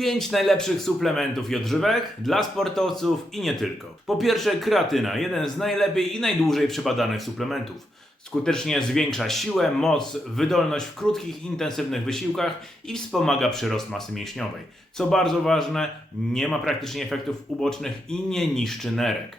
5 najlepszych suplementów i odżywek dla sportowców i nie tylko. Po pierwsze, kreatyna, jeden z najlepiej i najdłużej przebadanych suplementów. Skutecznie zwiększa siłę, moc, wydolność w krótkich, intensywnych wysiłkach i wspomaga przyrost masy mięśniowej. Co bardzo ważne, nie ma praktycznie efektów ubocznych i nie niszczy nerek.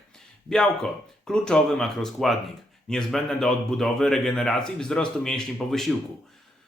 Białko, kluczowy makroskładnik, niezbędny do odbudowy, regeneracji i wzrostu mięśni po wysiłku.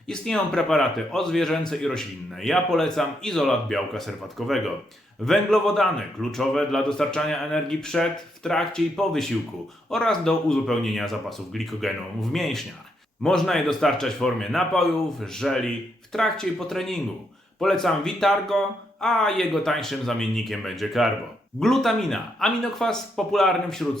Istnieją preparaty odzwierzęce i roślinne. Ja polecam izolat białka serwatkowego. Węglowodany, kluczowe dla dostarczania energii przed, w trakcie i po wysiłku oraz do uzupełnienia zapasów glikogenu w mięśniach. Można je dostarczać w formie napojów, żeli, w trakcie i po treningu. Polecam Vitargo, a jego tańszym zamiennikiem będzie Carbo. Glutamina, aminokwas popularny wśród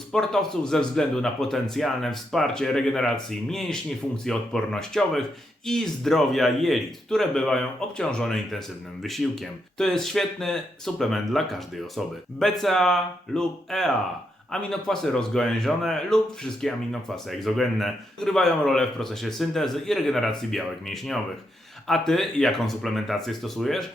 sportowców ze względu na potencjalne wsparcie regeneracji mięśni, funkcji odpornościowych i zdrowia jelit, które bywają obciążone intensywnym wysiłkiem. To jest świetny suplement dla każdej osoby. BCA lub EA Aminokwasy rozgałęzione lub wszystkie aminokwasy egzogenne odgrywają rolę w procesie syntezy i regeneracji białek mięśniowych. A ty jaką suplementację stosujesz?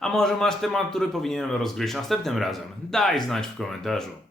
A może masz temat, który powinienem rozgryźć następnym razem? Daj znać w komentarzu.